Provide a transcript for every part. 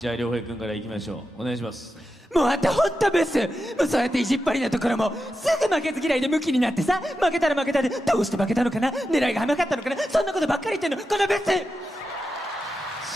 じゃあ良平君からいきましょう。お願いします。もうあんたほんとブス。もうそうやって意地っ張りなところもすぐ負けず嫌いでムキになってさ。負けたら負けたでどうして負けたのかな？狙いが甘かったのかな？そんなことばっかり言ってんの。このブス。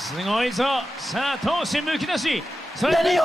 すごいぞ。さあ闘志むき出し。それ何よ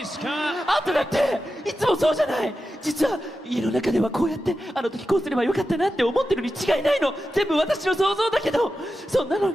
石川あんただっていつもそうじゃない。実は家の中ではこうやってあの時こうすればよかったなって思ってるに違いないの。全部私の想像だけど。そんなの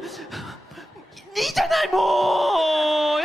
いいじゃないもう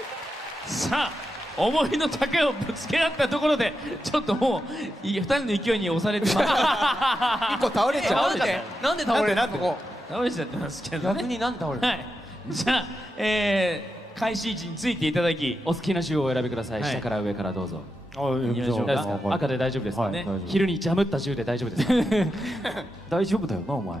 さあ思いの丈をぶつけ合ったところでちょっともうい二人の勢いに押されてます。一個倒れちゃう。なんで？なんで倒れるなんでここ？倒れちゃってますけどね。逆になんで倒れるはい。じゃあえー、開始位置についていただきお好きな週をお選びください、はい。下から上からどうぞ。行きましょう。大丈夫かですか赤で大丈夫ですか、ね。昼にジャムった銃で大丈夫ですか？大丈夫だよなお前。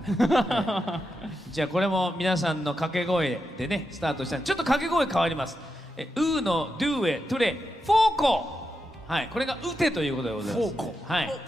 じゃあこれも皆さんの掛け声でねスタートしたちょっと掛け声変わりますえウーのドゥエトゥレフォーコはいこれが打てということでございます。フォーコはい。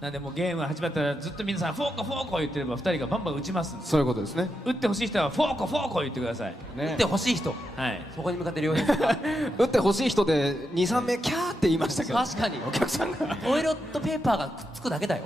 なんでもうゲームが始まったらずっと皆さんフォーコフォーコ言ってれば二人がバンバン打ちますんで。そういうことですね。打ってほしい人はフォーコフォーコ言ってください。打ってほしい人。はい。そこに向かって両平が 打ってほしい人で23名キャーって言いましたけど確かに。お客さんが。トイレットペーパーがくっつくだけだよ。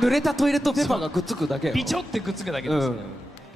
濡れたトイレットペーパーがくっつくだけよ。ビチョってくっつくだけです、うん。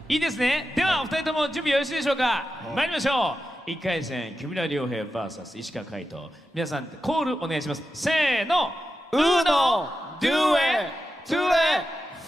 いいですね。ではお二人とも準備よろしいでしょうか。参りましょう1回戦木村良平 VS 石川海人。皆さんコールお願いします。せーの。ウーノドゥエトゥレ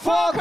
フォーコ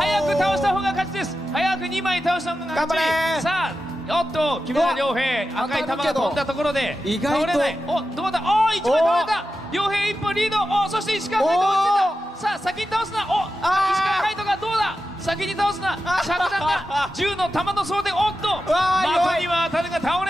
早く倒した方が勝ちです。早く2枚倒した方が勝ち。さあおっと木村良平赤い球が飛んだところで意外と倒れない。おどうだ？お1枚倒れた。良平一歩リード。おそして石川海人落ちてた。さあ先に倒すな。お石川海人がどうだ？先に倒すな。着弾が銃の弾の装填おっと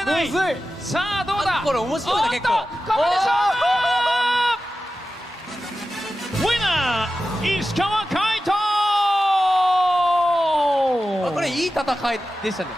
ない。さあどうだ？あこれ面白いなおっと結構ここで勝負。ウィナー石川海人。あこれいい戦いでしたね。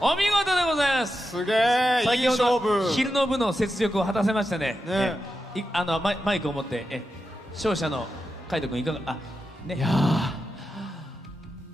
お見事でございます。すげえいい勝負。昼の部の雪辱を果たせましたね。ね。あのマイマイクを持ってえ勝者の海斗君いかがあね。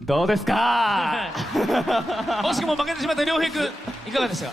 どうですか？惜しくも負けてしまった良平君いかがでしたか？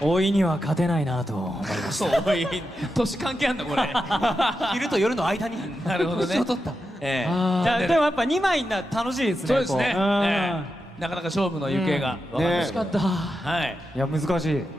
大いには勝てないなと。思いますそうおい。年関係あんだこれ。昼と夜の間になるほどね。年を取った。ええ。あじゃあでもやっぱ2枚にな楽しいですねそうですね、なかなか勝負の行方が分かんね。かった。はい。いや難しい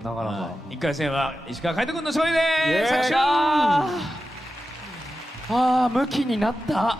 なかなか。1回戦は石川海人君の勝利です。あー向きになった